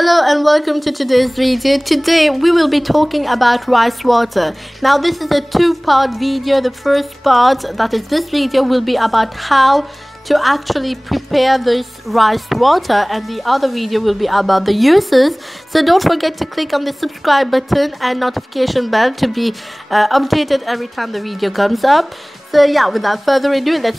Hello and welcome to today's video. Today we will be talking about rice water. Now this is a two-part video. The first part, that is this video, will be about how to actually prepare this rice water and the other video will be about the uses. So don't forget to click on the subscribe button and notification bell to be uh, updated every time the video comes up. So yeah, without further ado, let's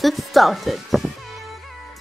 get started.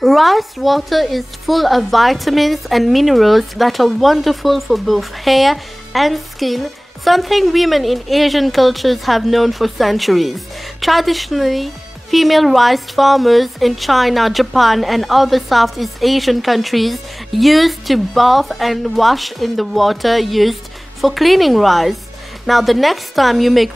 Rice water is full of vitamins and minerals that are wonderful for both hair and skin, something women in Asian cultures have known for centuries. Traditionally, female rice farmers in China, Japan, and other Southeast Asian countries used to bath and wash in the water used for cleaning rice. Now, the next time you make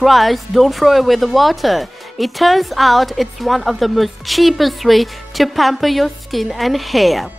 rice, don't throw away the water. It turns out it's one of the most cheapest way to pamper your skin and hair.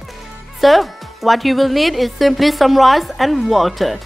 So, what you will need is simply some rice and water.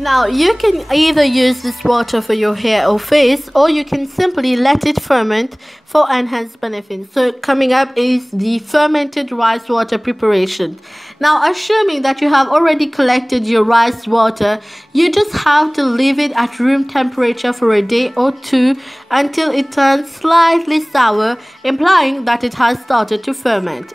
Now you can either use this water for your hair or face or you can simply let it ferment for enhanced benefits. So coming up is the fermented rice water preparation. Now assuming that you have already collected your rice water, you just have to leave it at room temperature for a day or two until it turns slightly sour, implying that it has started to ferment.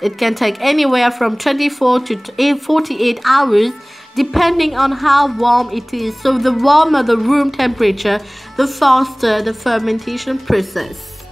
It can take anywhere from 24 to eh, 48 hours depending on how warm it is. So the warmer the room temperature, the faster the fermentation process.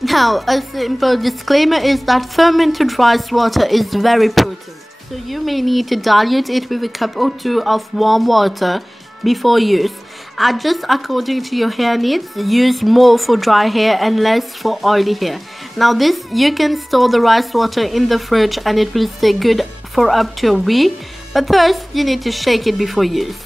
Now, a simple disclaimer is that fermented rice water is very potent. So you may need to dilute it with a cup or two of warm water before use. Adjust according to your hair needs. Use more for dry hair and less for oily hair. Now this, you can store the rice water in the fridge and it will stay good for up to a week but first, you need to shake it before use.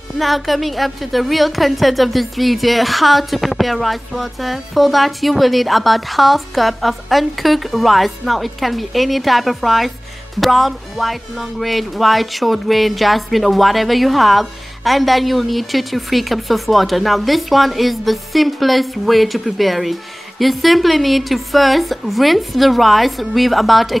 Now coming up to the real content of this video, how to prepare rice water. For that you will need about half cup of uncooked rice. Now it can be any type of rice, brown, white, long grain, white, short grain, jasmine or whatever you have. And then you'll need 2 to 3 cups of water. Now this one is the simplest way to prepare it. You simply need to first rinse the rice with about a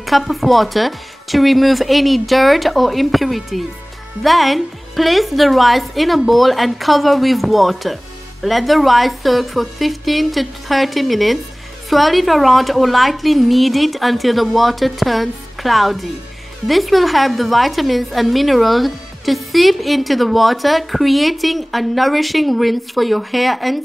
cup of water to remove any dirt or impurities. Then, place the rice in a bowl and cover with water. Let the rice soak for 15 to 30 minutes. Swirl it around or lightly knead it until the water turns cloudy. This will help the vitamins and minerals to seep into the water, creating a nourishing rinse for your hair and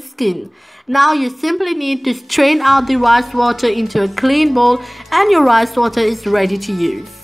skin. Now you simply need to strain out the rice water into a clean bowl and your rice water is ready to use.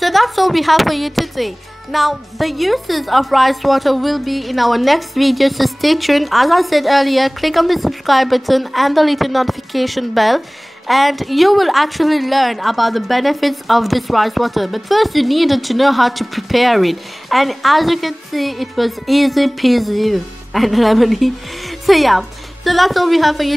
So that's all we have for you today. Now, the uses of rice water will be in our next video, so stay tuned. As I said earlier, click on the subscribe button and the little notification bell and you will actually learn about the benefits of this rice water but first you needed to know how to prepare it and as you can see it was easy peasy and lemony so yeah so that's all we have for you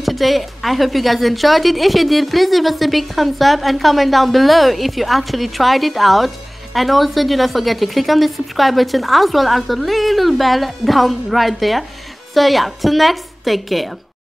today. I hope you guys enjoyed it. If you did, please leave us a big thumbs up and comment down below if you actually tried it out. And also do not forget to click on the subscribe button as well as the little bell down right there. So yeah, till next, take care.